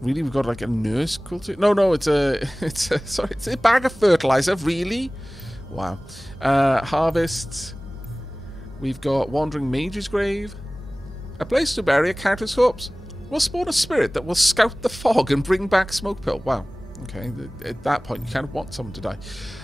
Really? We've got like a nurse quilted? No, no, it's a... It's a... Sorry, it's a bag of fertilizer. Really? Wow. Uh, harvest We've got Wandering Mage's Grave. A place to bury a character's corpse. Will spawn a spirit that will scout the fog and bring back Smoke Pearl. Wow. Okay, at that point, you kind of want someone to die.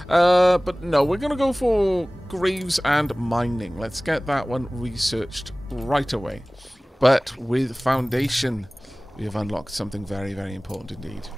Uh, but no, we're going to go for graves and mining. Let's get that one researched right away. But with Foundation, we have unlocked something very, very important indeed.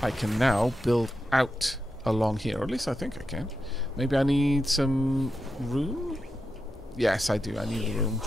I can now build out along here, or at least I think I can. Maybe I need some room? Yes, I do. I need a room.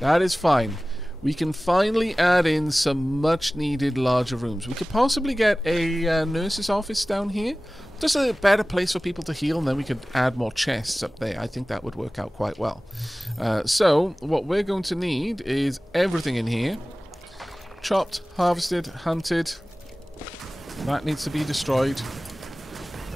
That is fine we can finally add in some much needed larger rooms. We could possibly get a uh, nurse's office down here. Just a better place for people to heal, and then we could add more chests up there. I think that would work out quite well. Uh, so, what we're going to need is everything in here. Chopped, harvested, hunted. That needs to be destroyed.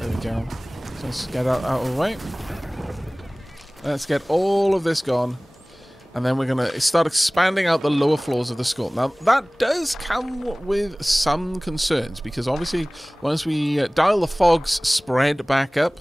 There we go. Let's get out, out of the way. Let's get all of this gone. And then we're going to start expanding out the lower floors of the school. Now, that does come with some concerns, because obviously, once we uh, dial the fog's spread back up,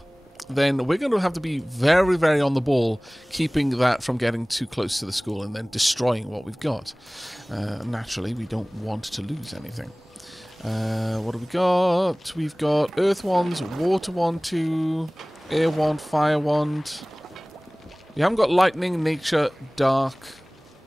then we're going to have to be very, very on the ball, keeping that from getting too close to the school and then destroying what we've got. Uh, naturally, we don't want to lose anything. Uh, what have we got? We've got Earth Wands, Water Wand 2, Air Wand, Fire Wand, you haven't got lightning, nature, dark.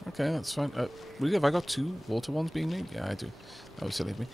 Okay, that's fine. Uh, really, have I got two water ones being made? Yeah, I do. That was silly of me.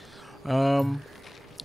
Um,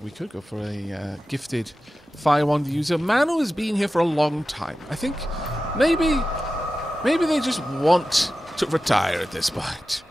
we could go for a uh, gifted fire wand user. Manu has been here for a long time. I think maybe, maybe they just want to retire at this point.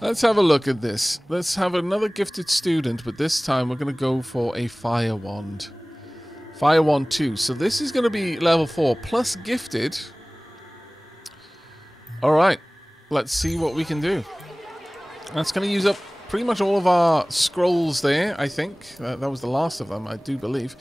Let's have a look at this. Let's have another gifted student, but this time we're going to go for a fire wand. Fire Wand 2. So this is going to be level 4 plus gifted. Alright. Let's see what we can do. That's going to use up pretty much all of our scrolls there, I think. Uh, that was the last of them, I do believe.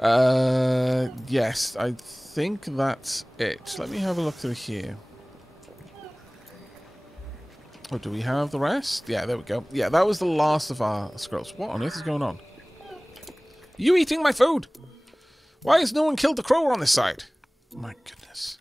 Uh, yes, I think that's it. Let me have a look through here. Oh, do we have the rest? Yeah, there we go. Yeah, that was the last of our scrolls. What on earth is going on? You eating my food? Why has no one killed the crower on this side? My goodness.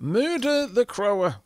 Murder the crower.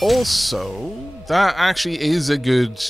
Also, that actually is a good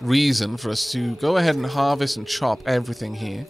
reason for us to go ahead and harvest and chop everything here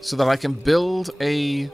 so that I can build a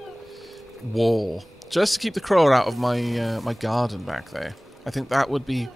wall just to keep the crower out of my uh, my garden back there. I think that would be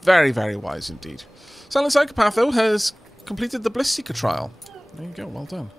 very, very wise indeed. Silent Psychopath, though, has completed the Bliss Seeker trial. There you go, well done.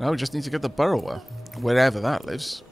Now we just need to get the Burrower, wherever that lives.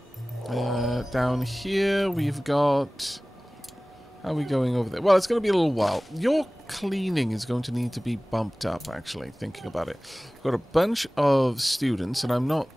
Uh, down here we've got... How are we going over there? Well, it's going to be a little while. Your cleaning is going to need to be bumped up, actually, thinking about it. I've got a bunch of students, and I'm not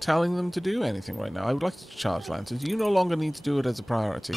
telling them to do anything right now. I would like to charge lanterns. You no longer need to do it as a priority.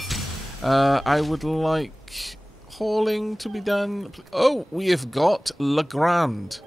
Uh, I would like hauling to be done. Oh, we have got Legrand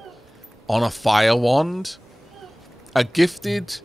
on a fire wand a gifted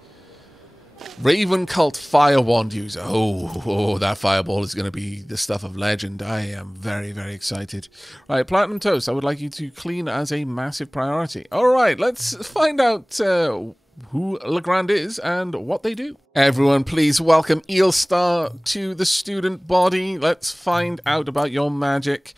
Raven Cult Fire Wand user. Oh, oh, that fireball is going to be the stuff of legend. I am very, very excited. Right, Platinum Toast, I would like you to clean as a massive priority. All right, let's find out uh, who Legrand is and what they do. Everyone, please welcome Eelstar to the student body. Let's find out about your magic.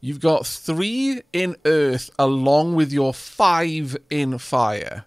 You've got three in earth along with your five in fire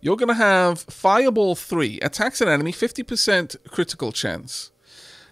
you're going to have Fireball 3. Attacks an enemy, 50% critical chance.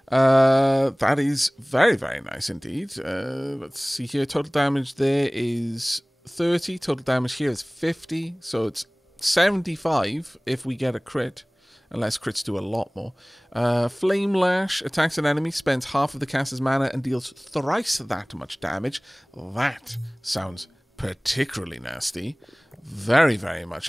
Uh, that is very, very nice indeed. Uh, let's see here. Total damage there is 30. Total damage here is 50. So it's 75 if we get a crit. Unless crits do a lot more. Uh, Flame Lash attacks an enemy, spends half of the caster's mana, and deals thrice that much damage. That sounds particularly nasty. Very, very much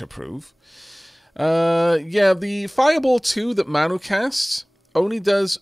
approve. Uh, yeah, the Fireball 2 that Manu casts only does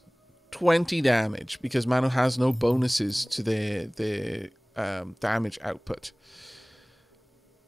20 damage because Manu has no bonuses to their, their um, damage output.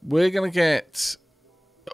We're going to get...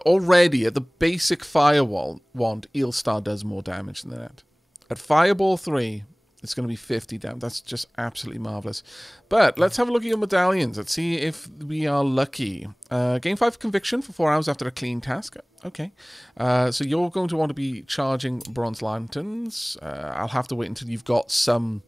Already, at the basic Firewall wand, Eelstar does more damage than that. At Fireball 3, It's going to be 50 damage. That's just absolutely marvelous. But let's have a look at your medallions. Let's see if we are lucky. Uh, gain 5 conviction for 4 hours after a clean task. Okay. Uh, so you're going to want to be charging bronze lanterns. Uh, I'll have to wait until you've got some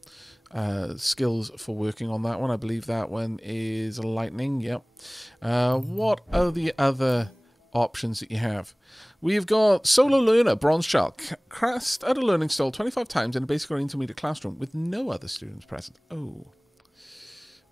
uh, skills for working on that one. I believe that one is lightning. Yep. Uh, what are the other options that you have? We've got Solo Learner, Bronze Child, cast at a learning stall 25 times in a basic or intermediate classroom with no other students present. Oh.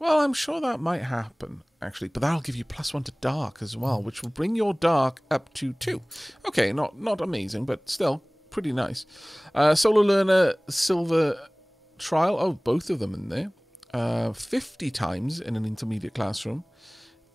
Well, I'm sure that might happen, actually, but that'll give you plus one to dark as well, which will bring your dark up to two. Okay, not not amazing, but still pretty nice. Uh, Solo Learner, Silver Trial, oh, both of them in there. Uh, 50 times in an intermediate classroom.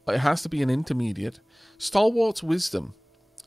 It has to be an intermediate. Stalwart's Wisdom,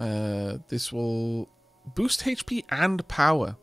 uh, this will boost HP and power.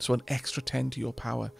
So an extra 10 to your power.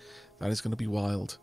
That is going to be wild.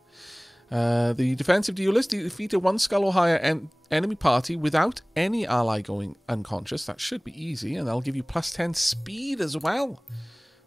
Uh, the defensive duelist defeat a one skull or higher en enemy party without any ally going unconscious. That should be easy, and that'll give you plus 10 speed as well.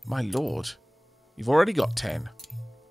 My lord, you've already got 10.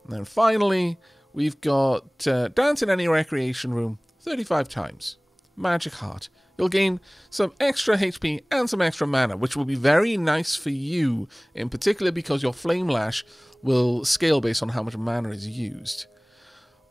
And then finally, we've got uh, dance in any recreation room 35 times. Magic Heart you'll gain some extra HP and some extra mana, which will be very nice for you, in particular because your Flame Lash will scale based on how much mana is used.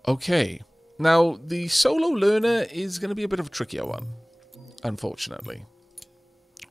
Okay, now the solo learner is going to be a bit of a trickier one, unfortunately.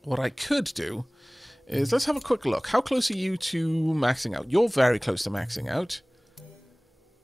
What I could do is let's have a quick look. How close are you to maxing out? You're very close to maxing out.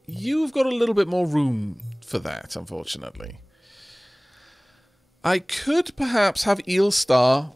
You've got a little bit more room for that, unfortunately. I could perhaps have Eelstar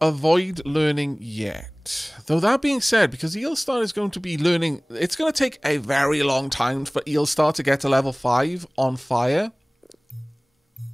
avoid learning yet. Though that being said, because Eelstar is going to be learning, it's going to take a very long time for Eelstar to get to level 5 on fire.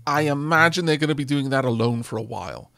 I imagine they're going to be doing that alone for a while.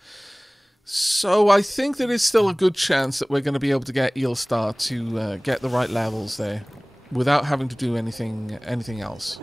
So I think there is still a good chance that we're going to be able to get Eelstar to uh, get the right levels there without having to do anything anything else.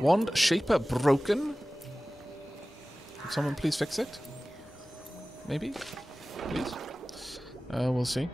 Wand Shaper broken someone please fix it? Maybe? Please? Uh, we'll see.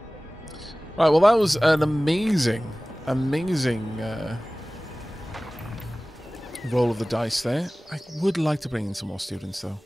Right, well that was an amazing, amazing uh, roll of the dice there. I would like to bring in some more students though.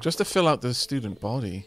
Just to fill out the student body.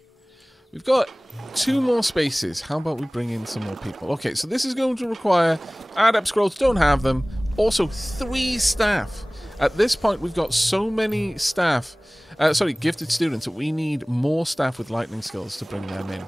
We've got two more spaces. How about we bring in some more people? Okay, so this is going to require adept scrolls. Don't have them. Also, three staff. At this point, we've got so many staff uh, sorry, gifted students. We need more staff with lightning skills to bring them in.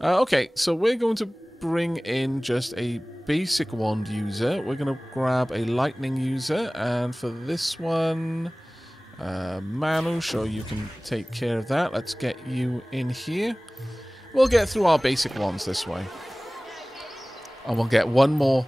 Uh, okay, so we're going to bring in just a basic wand user. We're going to grab a lightning user, and for this one, uh, Manu, sure you can take care of that. Let's get you in here. We'll get through our basic ones this way. And we'll get one more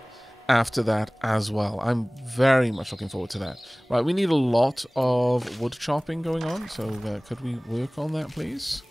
after that as well. I'm very much looking forward to that. Right, we need a lot of wood chopping going on, so uh, could we work on that, please?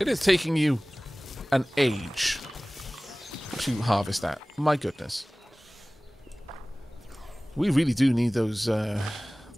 It is taking you an age to harvest that. My goodness. We really do need those uh,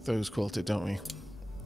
those quilted, don't we?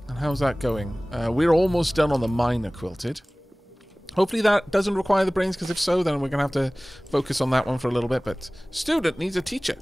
And how's that going? Uh, we're almost done on the minor quilted. Hopefully that doesn't require the brains, because if so, then we're going to have to focus on that one for a little bit. But student needs a teacher.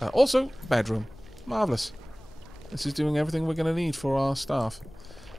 Uh, also, bedroom. Marvellous. This is doing everything we're going to need for our staff.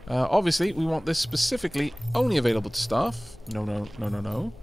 Uh, obviously, we want this specifically only available to staff. No, no, no, no, no.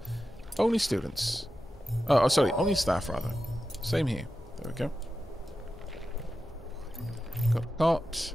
Only students. Oh, oh sorry, only staff, rather. Same here. There we go. Got cot.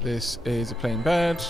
This is a plain bed.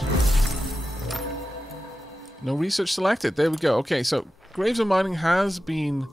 No research selected. There we go. Okay, so Graves of Mining has been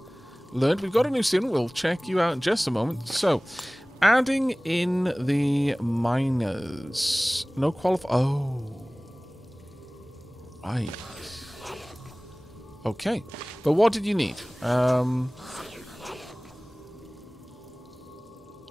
learned. We've got a new student. We'll check you out in just a moment. So, adding in the miners. No qualify. Oh. Right. Okay. But what did you need? Um,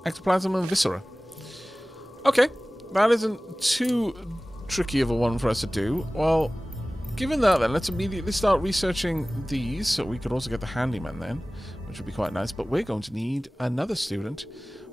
ectoplasm and viscera. Okay. That isn't too tricky of a one for us to do. Well, Given that then, let's immediately start researching these, so we could also get the handyman then, which would be quite nice, but we're going to need another student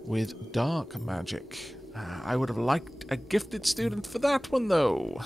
with dark magic. Uh, I would have liked a gifted student for that one though.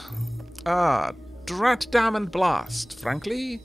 Ah, Drat Damn and Blast, frankly.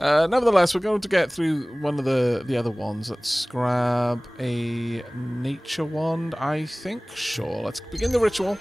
Uh, nevertheless, we're going to get through one of the, the other ones. Let's grab a nature wand, I think. Sure, let's begin the ritual.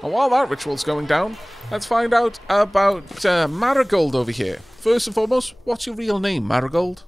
And while that ritual's going down, let's find out about uh, Marigold over here. First and foremost, what's your real name, Marigold?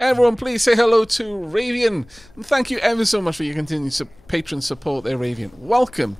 Everyone, please say hello to Ravian. And thank you ever so much for your continued su patron support there, Ravian. Welcome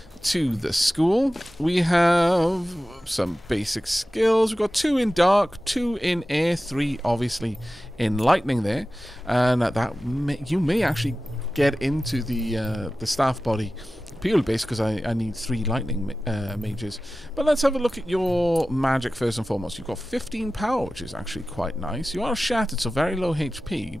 to the school. We have some basic skills. We've got two in dark, two in air, three obviously in lightning there. And that may, you may actually get into the uh, the staff body purely based because I, I need three lightning uh, mages. But let's have a look at your magic first and foremost. You've got 15 power, which is actually quite nice. You are shattered, so very low HP,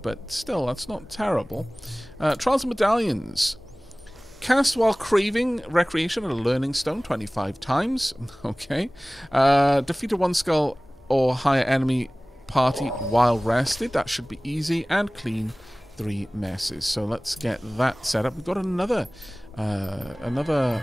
but still, that's not terrible. Uh, Trials and Medallions. Cast while craving recreation at a learning stone 25 times. Okay. Uh, defeat a one skull or higher enemy party while rested. That should be easy. And clean three messes. So let's get that set up. We've got another uh, another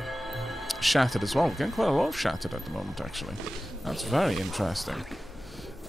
shattered as well. We're getting quite a lot of shattered at the moment, actually. That's very interesting.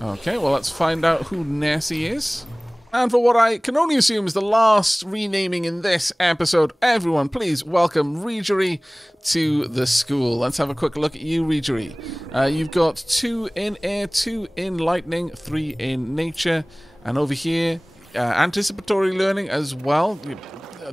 Okay, well, let's find out who Nessie is. And for what I can only assume is the last renaming in this episode, everyone, please welcome Regery to the school. Let's have a quick look at you, Regery. Uh, you've got two in air, two in lightning, three in nature, and over here, uh, anticipatory learning as well.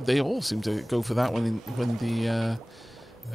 They all seem to go for that when when the uh,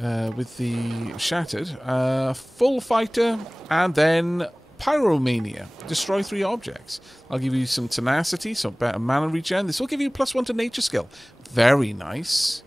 uh, with the shattered uh, full fighter, and then Pyromania. Destroy three objects. I'll give you some tenacity, so better mana regen. This will give you plus one to nature skill. Very nice.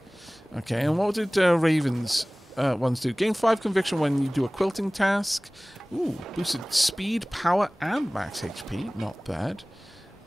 Okay, and what did uh, Raven's uh, ones do? Gain five conviction when you do a quilting task. Ooh, boosted speed, power, and max HP. Not bad.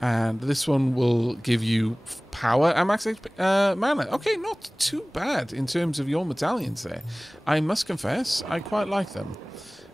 And this one will give you power and max HP, uh, mana. Okay, not too bad in terms of your medallions there. I must confess, I quite like them.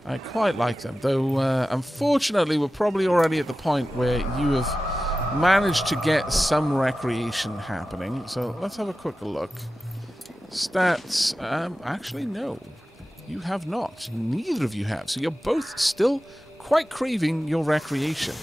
I quite like them, though uh, unfortunately we're probably already at the point where you have managed to get some recreation happening. So let's have a quick look. Stats, um, actually no, you have not. Neither of you have. So you're both still quite craving your recreation.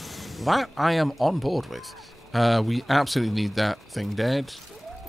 That I am on board with. Uh, we absolutely need that thing dead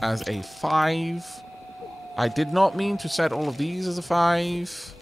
as a 5. I did not mean to set all of these as a 5.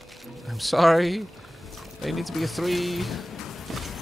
I'm sorry. They need to be a three.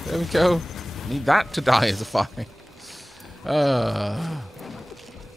There we go. Need that to die as a five. Uh,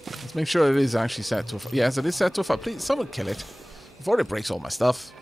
let's make sure it is actually set to a five. Yes, it is set to a five. Please, someone kill it. Before it breaks all my stuff.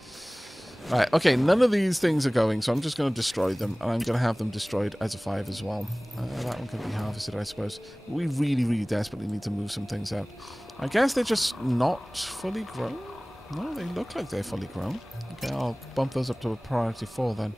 Right, okay, none of these things are going, so I'm just going to destroy them, and I'm going to have them destroyed as a 5 as well. Uh, that one can be harvested, I suppose. We really, really desperately need to move some things out. I guess they're just not fully grown? No, they look like they're fully grown. Okay, I'll bump those up to a priority 4 then.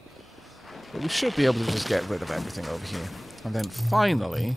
But we should be able to just get rid of everything over here. And then finally,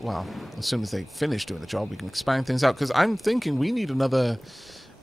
well, as soon as they finish doing the job, we can expand things out. Because I'm thinking we need another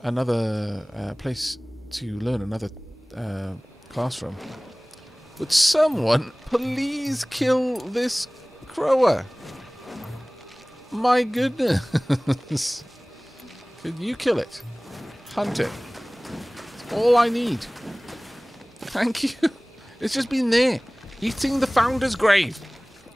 another uh, place to learn, another uh, classroom. Would someone please kill this crower? My goodness. Could you kill it? Hunt it. It's all I need. Thank you. It's just been there. Eating the founder's grave.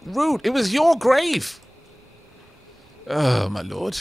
Rude. It was your grave. Oh, my lord.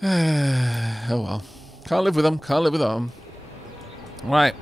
oh, well. Can't live with them. Can't live with them. Right.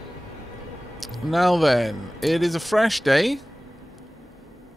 Now then. It is a fresh day.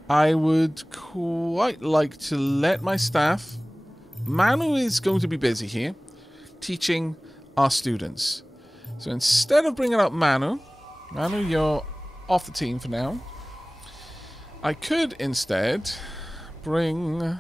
I would quite like to let my staff... Manu is going to be busy here teaching our students. So instead of bringing up Manu, Manu, you're off the team for now. I could instead bring...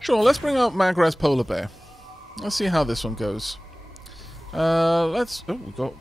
Sure, let's bring up Magrat's Polar Bear. Let's see how this one goes. Uh, let's... Oh, we've got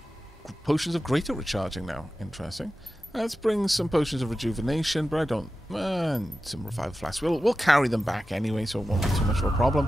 potions of greater recharging now. Interesting. Let's bring some potions of rejuvenation, but I don't... Uh, some revival flasks. We'll, we'll carry them back anyway, so it won't be too much of a problem.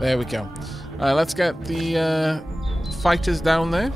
There we go. Uh, let's get the uh, fighters down there.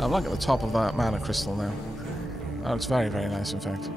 I'm like at the top of that mana crystal now. Oh, it's very, very nice, in fact.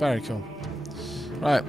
Very cool. Right.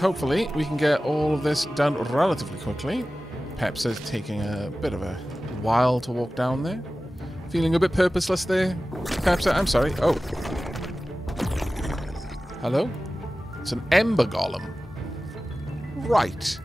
hopefully we can get all of this done relatively quickly. Peps is taking a bit of a while to walk down there. Feeling a bit purposeless there, Peps? I'm sorry. Oh. Hello? It's an Ember Golem. Right.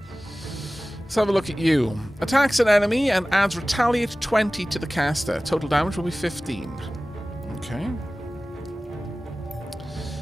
Let's have a look at you. Attacks an enemy and adds Retaliate 20 to the caster. Total damage will be 15. Okay.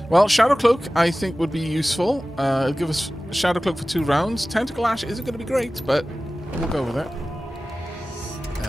Well, Shadow Cloak, I think, would be useful. Uh, give us Shadow Cloak for two rounds. Tentacle Lash isn't going to be great, but we'll go with it.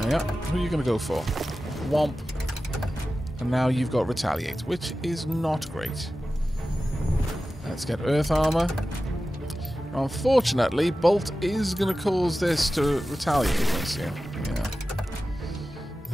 There are. Who are you going to go for? Womp. And now you've got Retaliate, which is not great. Let's get Earth Armor. Unfortunately, Bolt is going to cause this to retaliate against you. Yeah.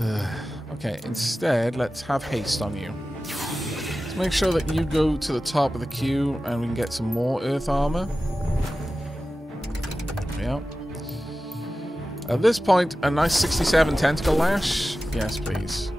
Uh, okay, instead, let's have haste on you. Let's make sure that you go to the top of the queue and we can get some more Earth Armor. Yeah. At this point, a nice 67 Tentacle Lash. Yes, please.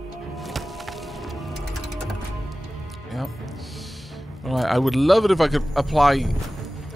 Yeah. Alright, I would love it if I could apply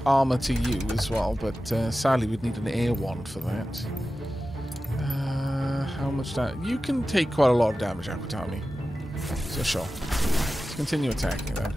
armor to you as well, but uh, sadly we'd need an air wand for that. Uh, how much that? You can take quite a lot of damage, Aquatami. So sure. Let's continue attacking then.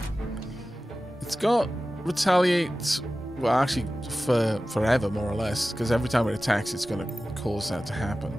It's got retaliate, well actually for forever more or less, because every time it attacks it's going to cause that to happen.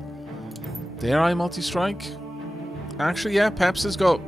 Dare I multi-strike? Actually, yeah, Peps has got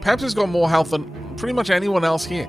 Peps has got more health than pretty much anyone else here.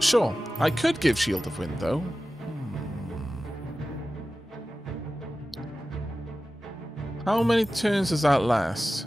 Sure, I could give Shield of Wind, though. Hmm. How many turns does that last?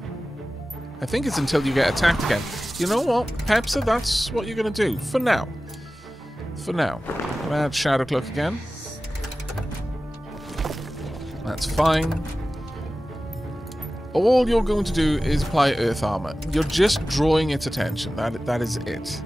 I think it's until you get attacked again. You know what, Pepsa, that's what you're going to do. For now. For now. Add Shadow Cloak again. That's fine. All you're going to do is apply Earth Armor. You're just drawing its attention. That That is it.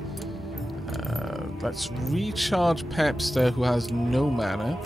Let's recharge Pepster, who has no mana.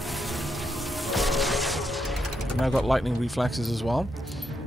Now got lightning reflexes as well.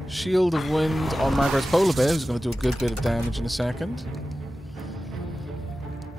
Shield of Wind on Magrat's Polar Bear, who's going to do a good bit of damage in a second.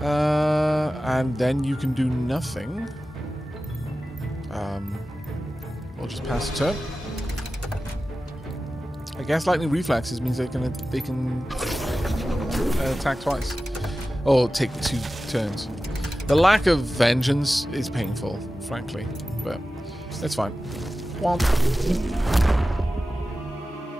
Uh, and then you can do nothing. Um, we'll just pass the turn. I guess lightning reflexes means they can they can uh, attack twice. Or take two turns. The lack of vengeance is painful, frankly, but it's fine. Womp.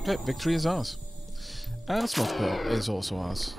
Okay, victory is ours. And Smoke Pearl is also ours.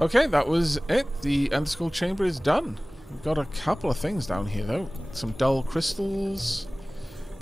Okay, that was it. The Underschool Chamber is done. We've got a couple of things down here, though. Some dull crystals.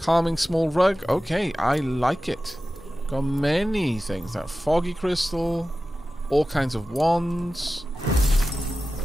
Calming small rug. Okay, I like it. Got many things. That foggy crystal all kinds of wands.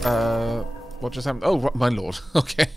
Uh, what just happened? Oh, my lord. Okay.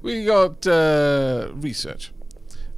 we got uh, research.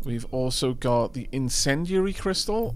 We've also got the incendiary crystal.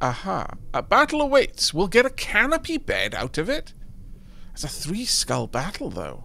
Aha. A battle awaits. We'll get a canopy bed out of it. It's a three skull battle, though.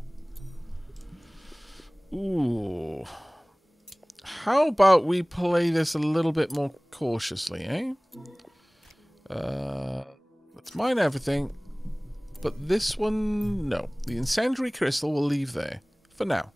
Ooh. How about we play this a little bit more cautiously, eh? Uh, Let's mine everything. But this one, no. The incendiary crystal will leave there. For now.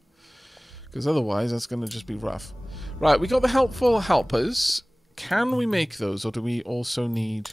Because otherwise, that's going to just be rough. Right, we got the helpful helpers. Can we make those, or do we also need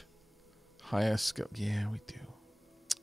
higher skill? Yeah, we do.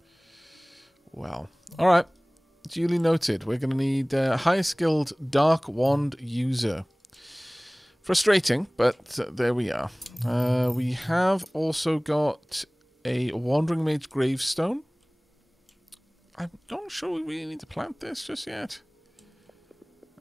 Well, alright. Duly noted. We're going to need a uh, higher skilled Dark Wand user. Frustrating, but uh, there we are. Uh, we have also got a Wandering Mage gravestone. I'm not sure we really need to plant this just yet.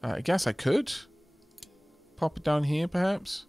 Uh, I guess I could. Pop it down here, perhaps.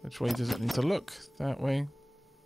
Which way does it need to look? That way.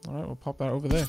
Alright, we'll pop that over there.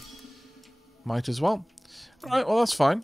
Might as well. Alright, well that's fine.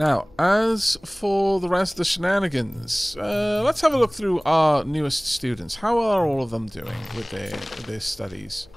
Now, as for the rest of the shenanigans, uh, let's have a look through our newest students. How are all of them doing with their, their studies?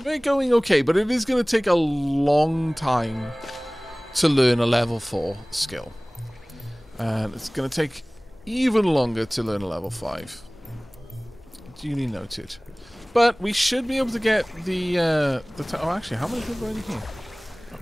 They're going okay, but it is going to take a long time to learn a level 4 skill. And it's going to take even longer to learn a level 5. Duly noted. But we should be able to get the... Uh, the oh, actually, how many people are in here?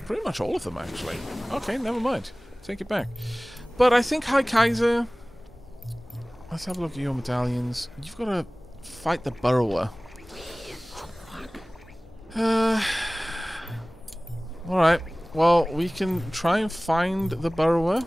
Pretty much all of them, actually. Okay, never mind. Take it back. But I think High Kaiser... Let's have a look at your medallions. You've got to fight the Burrower. Uh, Alright. Well, we can try and find the Burrower.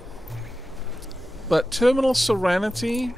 But Terminal Serenity...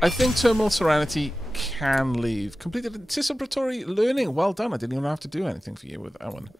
I think Terminal Serenity can leave. Completed anticipatory learning. Well done. I didn't even have to do anything for you with that one.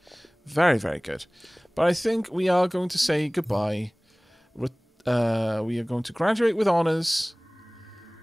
Very, very good. But I think we are going to say goodbye. Uh, we are going to graduate with honors.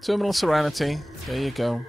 Terminal Serenity. There you go.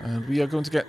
And we are going to get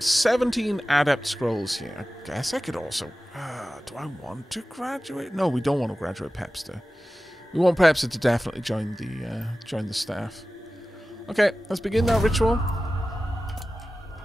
17 Adept Scrolls here. I guess I could also... Uh, do I want to graduate? No, we don't want to graduate Pepster. We want Pepster to definitely join the uh, join the staff. Okay, let's begin that ritual.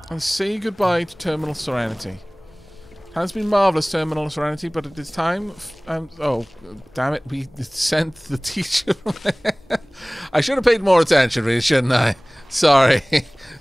And say goodbye to Terminal Serenity. Has been marvellous, Terminal Serenity, but it is time... Um, oh, damn it, we sent the teacher... I should have paid more attention, really, shouldn't I? Sorry.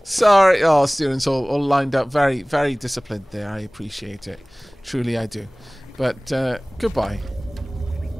Sorry. Oh, students all, all lined up. Very, very disciplined there. I appreciate it. Truly, I do. But, uh, goodbye,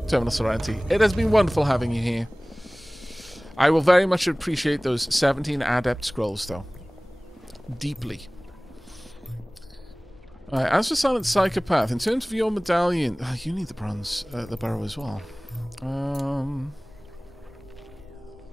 Terminal Serenity. It has been wonderful having you here. I will very much appreciate those 17 Adept Scrolls, though. Deeply. As for Silent Psychopath, in terms of your medallion... Uh, you need the bronze, uh, the barrow as well. Um,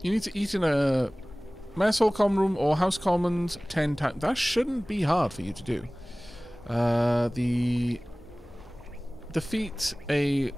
you need to eat in a mess hall common room or house commons 10 times. That shouldn't be hard for you to do. Uh, the... Defeat a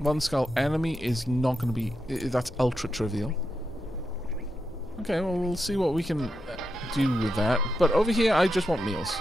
one skull enemy is not going to be... That's ultra trivial. Okay, well, we'll see what we can uh, do with that. But over here, I just want meals.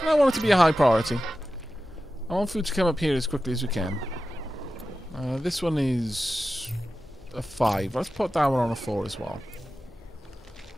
And I want it to be a high priority. I want food to come up here as quickly as we can. Uh, this one is a 5. Let's put that one on a 4 as well.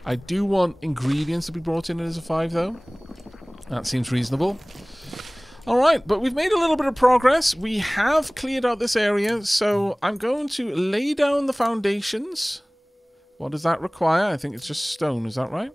I do want ingredients to be brought in as a 5, though. That seems reasonable. Alright, but we've made a little bit of progress. We have cleared out this area, so I'm going to lay down the foundations. What does that require? I think it's just stone, is that right?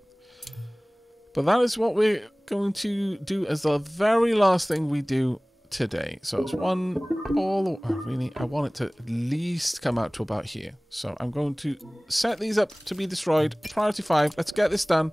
But that is what we're going to do as the very last thing we do today. So it's one all... Oh, really? I want it to at least come out to about here. So I'm going to set these up to be destroyed. Priority 5. Let's get this done.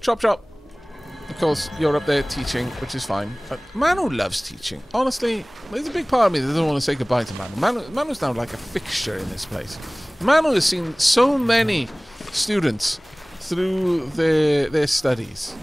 Chop chop. Of course, you're up there teaching, which is fine. But Manu loves teaching. Honestly, there's a big part of me that doesn't want to say goodbye to Manu. Manu Manu's now like a fixture in this place. Manu has seen so many students through their, their studies.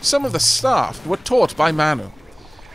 Some of the staff were taught by Manu.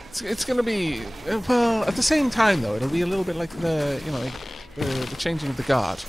It's, it's going to be, uh, well, at the same time, though, it'll be a little bit like the, you know, like the, the changing of the guard.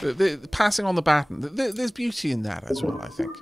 The, the, the passing on the baton. The, there's beauty in that as well, I think.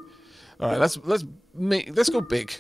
All right, let's let's make let's go big.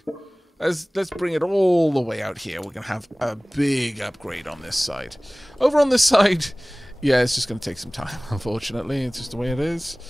Let's let's bring it all the way out here. We're gonna have a big upgrade on this side. Over on this side, yeah, it's just gonna take some time. Unfortunately, it's just the way it is.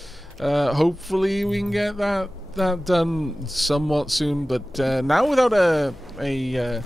Uh, hopefully, we can get that that done somewhat soon. But uh, now, without a a uh,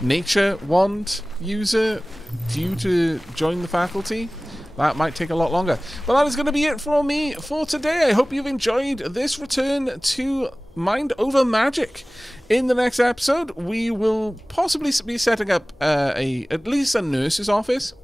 nature wand user due to join the faculty, that might take a lot longer. But that is going to be it for me for today. I hope you've enjoyed this return to Mind Over Magic. In the next episode, we will possibly be setting up uh, a at least a nurse's office,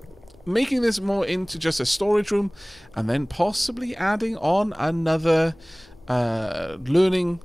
making this more into just a storage room, and then possibly adding on another uh, learning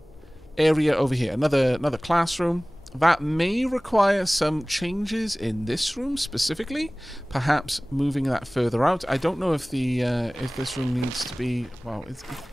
area over here, another another classroom that may require some changes in this room specifically, perhaps moving that further out. I don't know if the uh, if this room needs to be. Well,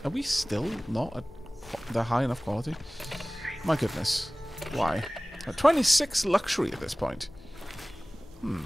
are we still not at the high enough quality? My goodness, why? At 26 luxury at this point. Hmm.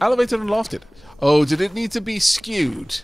Elevated and lofted. Oh, did it need to be skewed?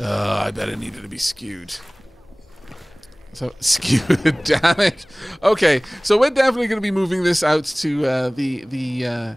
Uh, I bet it needed to be skewed. So skewed, damn it. Okay, so we're definitely going to be moving this out to uh, the the uh,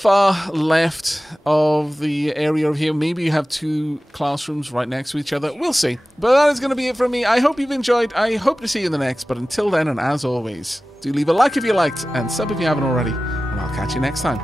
far left of the area over here. Maybe you have two classrooms right next to each other. We'll see. But that is going to be it from me. I hope you've enjoyed. I hope to see you in the next. But until then, and as always, do leave a like if you liked and sub if you haven't already. And I'll catch you next time.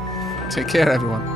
Take care, everyone.